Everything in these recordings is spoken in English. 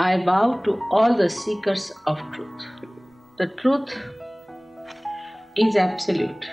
I bow to all the seekers of truth. The truth is absolute.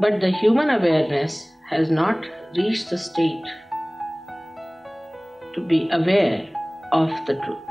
But the human awareness has not reached the state to be aware of the truth.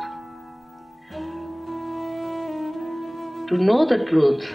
To know the truth,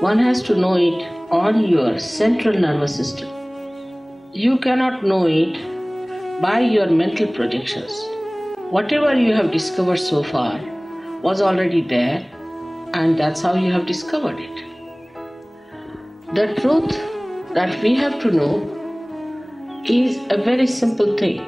one has to know it on your central nervous system. You cannot know it by your mental projections. Whatever you have discovered so far was already there, and that's how you have discovered it. The truth that we have to know is a very simple thing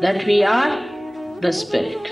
that we are the Spirit.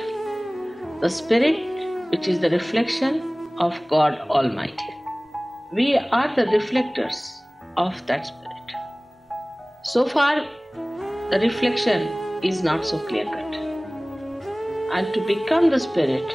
The Spirit, which is the reflection of God Almighty. We are the reflectors of that Spirit. So far, the reflection is not so clear cut. And to become the Spirit,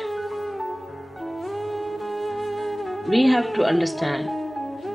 we have to understand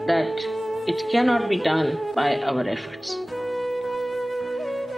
that it cannot be done by our efforts.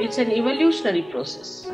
It's an evolutionary process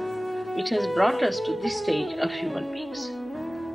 which has brought us to this stage of human beings.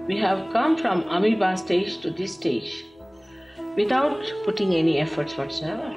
We have come from amoeba stage to this stage without putting any efforts whatsoever.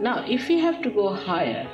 Now, if we have to go higher,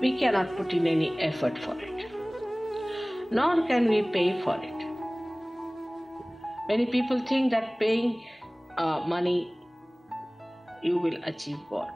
we cannot put in any effort for it, nor can we pay for it. Many people think that paying uh, money you will achieve God.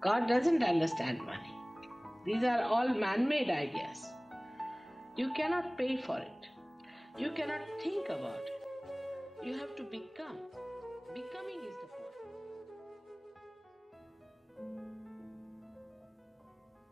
God doesn't understand money. These are all man made ideas. You cannot pay for it. You cannot think about it. You have to become. Becoming is the point.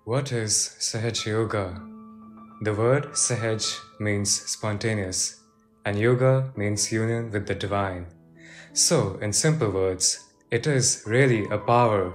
What is Sahaj Yoga? The word Sahaj means spontaneous, and Yoga means union with the divine. So, in simple words, it is really a power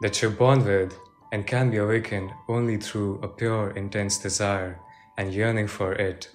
that you're born with and can be awakened only through a pure, intense desire and yearning for it.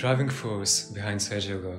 Driving force behind Sahaj Yoga.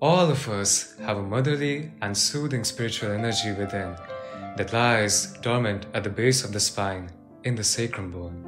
All of us have a motherly and soothing spiritual energy within that lies dormant at the base of the spine in the sacrum bone,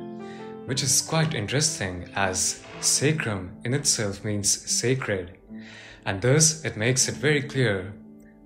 which is quite interesting as sacrum in itself means sacred, and thus it makes it very clear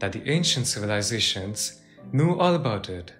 that the ancient civilizations knew all about it.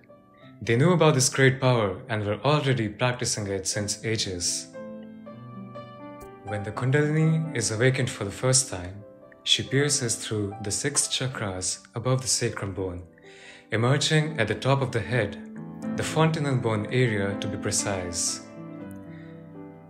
They knew about this great power and were already practicing it since ages. When the Kundalini is awakened for the first time, she pierces through the six chakras above the sacrum bone, emerging at the top of the head, the fontanel bone area to be precise.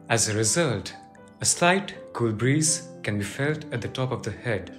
As a result, a slight cool breeze can be felt at the top of the head.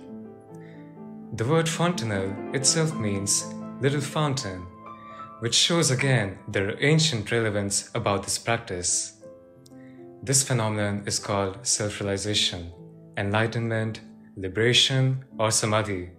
The word fontanel itself means little fountain, which shows again their ancient relevance about this practice. This phenomenon is called self realization, enlightenment, liberation, or samadhi.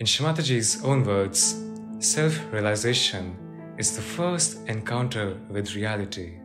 In Shri Mataji's own words, self realization is the first encounter with reality,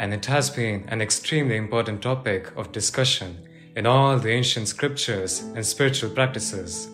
and it has been an extremely important topic of discussion in all the ancient scriptures and spiritual practices,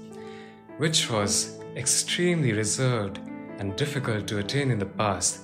which was extremely reserved and difficult to attain in the past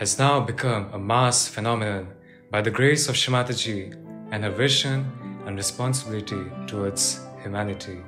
has now become a mass phenomenon by the grace of Shri Mataji and her vision and responsibility towards humanity.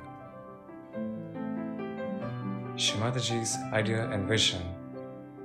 Shri Mataji's idea and vision.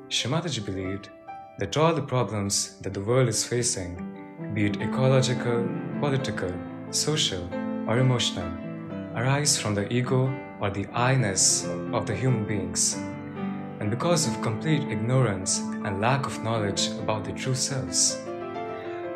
Shri Mataji believed that all the problems that the world is facing, be it ecological, political, social, or emotional, arise from the ego or the I-ness of the human beings and because of complete ignorance and lack of knowledge about their true selves.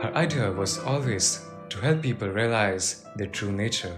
Her idea was always to help people realize their true nature,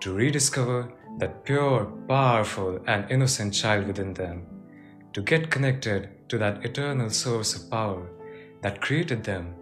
to rediscover that pure, powerful, and innocent child within them, to get connected to that eternal source of power that created them,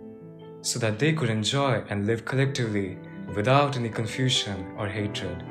so that they could enjoy and live collectively without any confusion or hatred.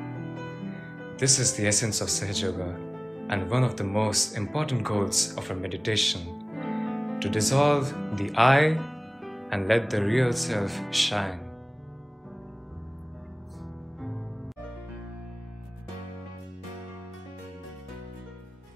This is the essence of Sahaja Yoga and one of the most important goals of our meditation to dissolve the I and let the real self shine.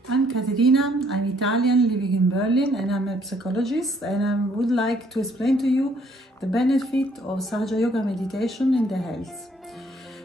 I'm Caterina, I'm Italian living in Berlin and I'm a psychologist and I would like to explain to you the benefit of Sahaja Yoga meditation in the health.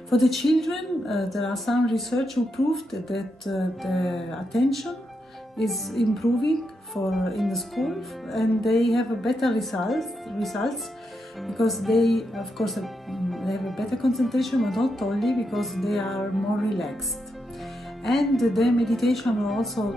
For the children, uh, there are some research who proved that uh, the attention is improving for in the school and they have a better results results because they of course they have a better concentration but not only because they are more relaxed and the meditation also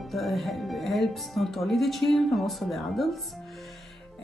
helps not only the children, also the adults.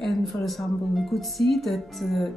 And for example, we could see that uh,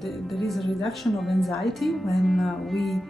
the, there is a reduction of anxiety when uh, we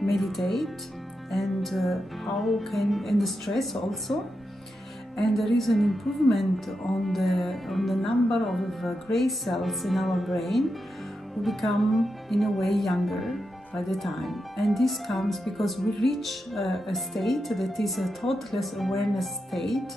meditate, and uh, how can and the stress also. And there is an improvement on the on the number of uh, gray cells in our brain, who become in a way younger by the time. And this comes because we reach uh, a state that is a thoughtless awareness state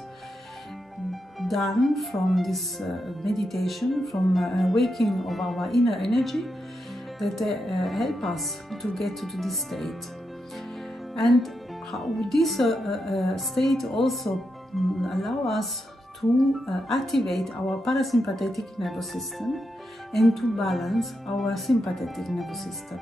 done from this uh, meditation, from uh, awakening of our inner energy that uh, help us to get to this state. And how this uh, uh, state also um, allow us to activate our parasympathetic nervous system and to balance our sympathetic nervous system.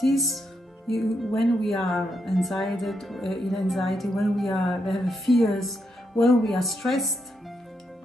This, you, when we are anxiety, uh, in anxiety, when we are we have fears, when we are stressed,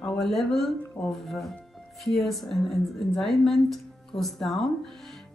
our level of uh, fears and, and anxiety goes down,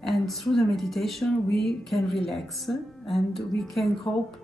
and through the meditation we can relax and we can cope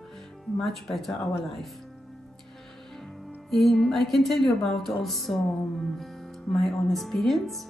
much better our life. Um, I can tell you about also um, my own experience.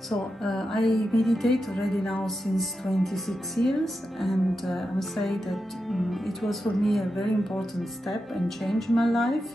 So uh, I meditate already now since 26 years and uh, I must say that um, it was for me a very important step and change in my life.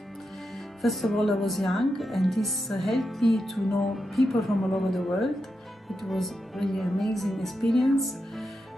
First of all, I was young and this helped me to know people from all over the world. It was really amazing experience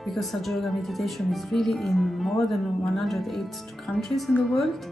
because Sahaja Yoga meditation is really in more than 108 countries in the world.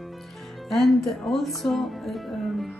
And also, uh, um,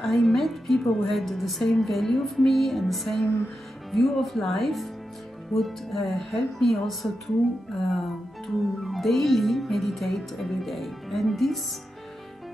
I met people who had the same value of me and the same view of life would uh, help me also to uh, to daily meditate every day. And this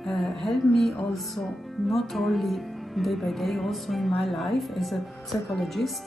uh, helped me also not only day by day also in my life as a psychologist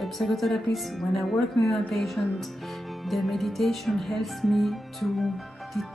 a psychotherapist. When i work with my patients the meditation helps me to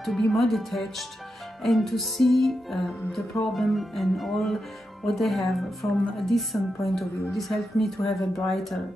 to be more detached and to see uh, the problem and all what they have from a distant point of view. This helped me to have a brighter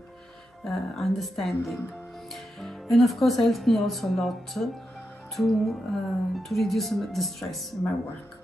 uh, understanding. And of course helped me also a lot to, uh, to reduce the stress in my work.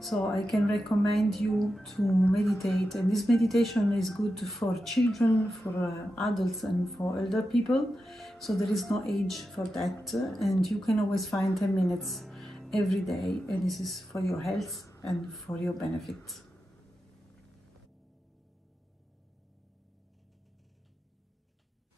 So I can recommend you to meditate and this meditation is good for children, for uh, adults and for elder people. So there is no age for that and you can always find 10 minutes every day and this is for your health and for your benefit.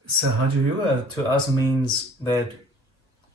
Sahaja Yoga to us means that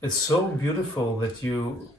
it's so beautiful that you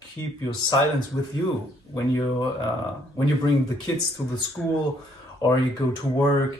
keep your silence with you when you uh, when you bring the kids to the school or you go to work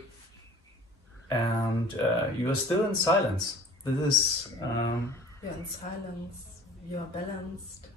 and uh, you are still in silence. This is um, you're in silence. You are balanced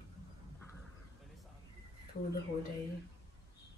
through the whole day.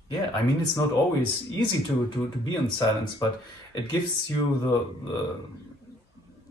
Yeah, I mean it's not always easy to to, to be in silence, but it gives you the, the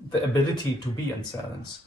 the ability to be in silence.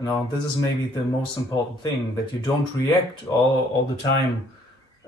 Now, this is maybe the most important thing that you don't react all all the time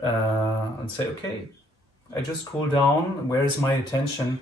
uh, and say, okay, I just cool down. Where is my attention?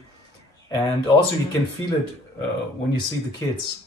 And also, you can feel it uh, when you see the kids.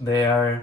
They are,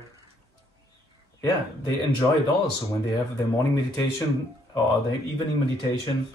yeah, they enjoy it also when they have their morning meditation or their evening meditation.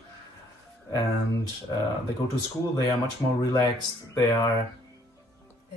And uh, they go to school they are much more relaxed they are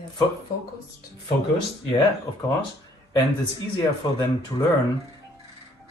Fo focused? focused yeah of course. And it's easier for them to learn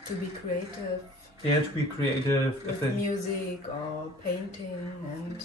to be creative? Yeah to be creative with they... music or painting and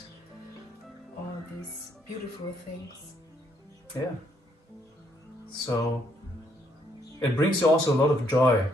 all these beautiful things. Yeah. So it brings you also a lot of joy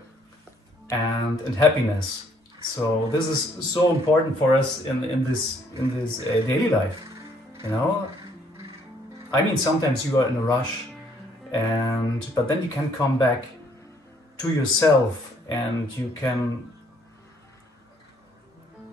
and, and happiness. So this is so important for us in, in this in this uh, daily life. You know, I mean, sometimes you are in a rush, and but then you can come back to yourself, and you can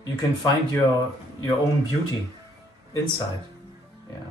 you can find your your own beauty inside. Yeah,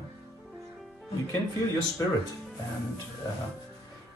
you can feel your spirit, and uh,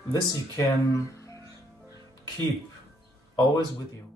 this you can keep always with you.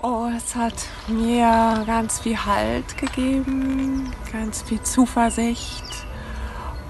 Oh, es hat mir ganz viel Halt gegeben, ganz viel Zuversicht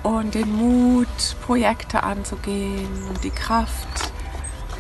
und den Mut, Projekte anzugehen und die Kraft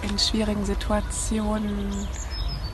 in schwierigen Situationen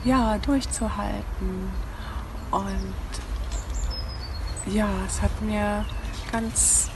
ja, durchzuhalten. Und ja, es hat mir ganz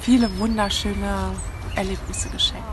viele wunderschöne Erlebnisse geschenkt.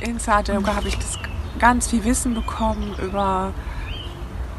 In Saja Yoga habe ich das ganz viel Wissen bekommen über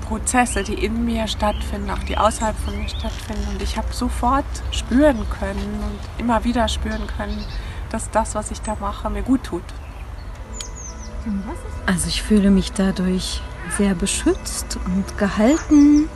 Prozesse, die in mir stattfinden, auch die außerhalb von mir stattfinden. Und ich habe sofort spüren können und immer wieder spüren können, dass das, was ich da mache, mir gut tut. Also ich fühle mich dadurch sehr beschützt und gehalten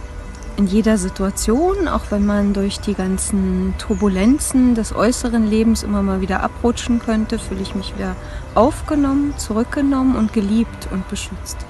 in jeder Situation, auch wenn man durch die ganzen Turbulenzen des äußeren Lebens immer mal wieder abrutschen könnte, fühle ich mich wieder aufgenommen, zurückgenommen und geliebt und beschützt.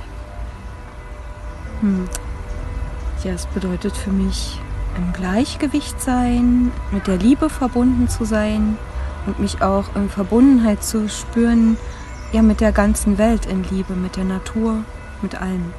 Hm. Ja, es bedeutet für mich im Gleichgewicht sein, mit der Liebe verbunden zu sein und mich auch in Verbundenheit zu spüren, ja, mit der ganzen Welt in Liebe, mit der Natur, mit allem.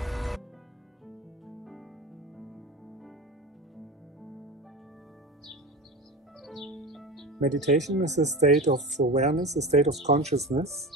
Meditation is a state of awareness, a state of consciousness,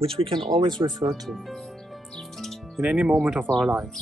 which we can always refer to in any moment of our life.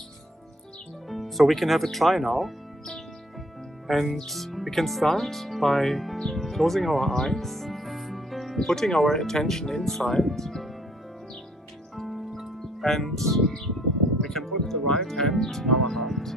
So we can have a try now. And we can start by closing our eyes, putting our attention inside, and we can put the right hand in our heart.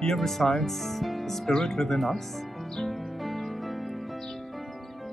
Here resides the spirit within us.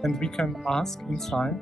And we can ask inside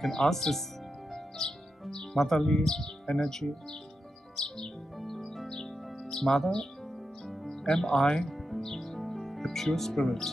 can ask this motherly energy Mother, am I the pure spirit?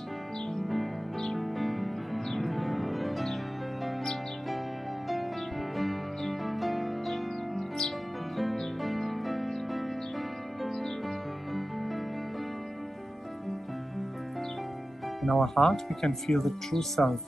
In our heart, we can feel the true self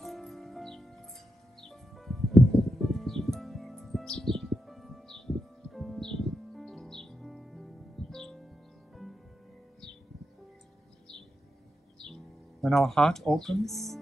our heart opens,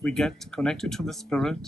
we get connected to the Spirit.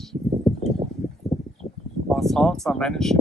Our thoughts are vanishing.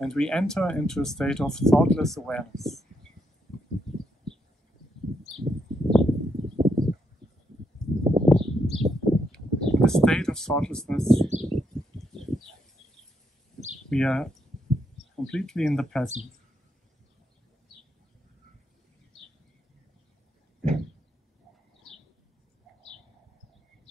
And we enter into a state of thoughtless awareness. In the state of thoughtlessness, we are completely in the present.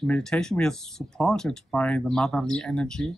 In meditation, we are supported by the motherly energy,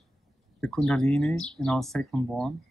the Kundalini in our sacrum bone,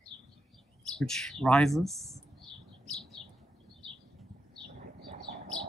which rises,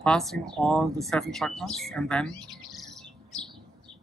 passing all the seven chakras and then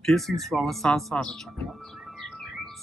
piercing through our Sahasrara chakra.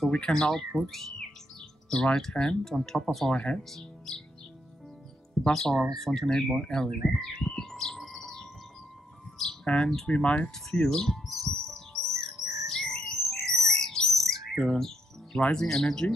So we can now put the right hand on top of our head, above our fontanelle area, and we might feel the rising energy.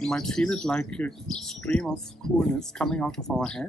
You might feel it like a stream of coolness coming out of our head,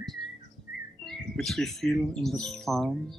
which we feel in the palm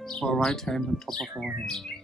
of our right hand on top of our head.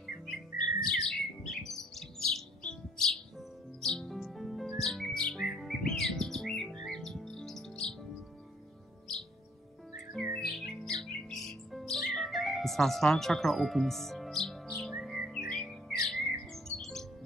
The Sahasrara chakra opens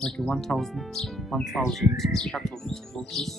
like a 1000, 1000 petaled lotus.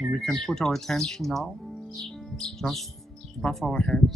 And we can put our attention now just above our head.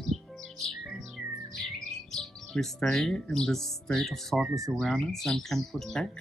We stay in this state of thoughtless awareness and can put back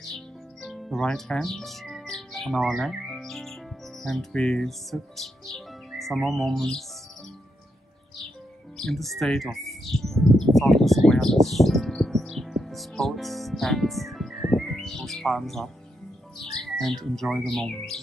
the right hand on our lap and we sit some more moments in the state of thoughtless awareness with both hands, both palms up and enjoy the moment.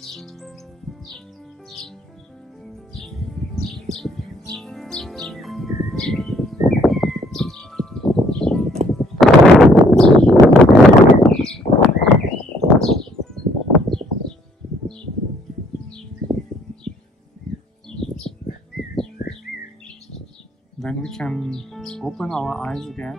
We can open our eyes again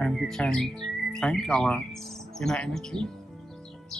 and we can thank our inner energy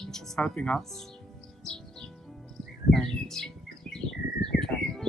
which is helping us and we can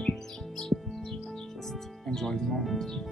just enjoy the moment.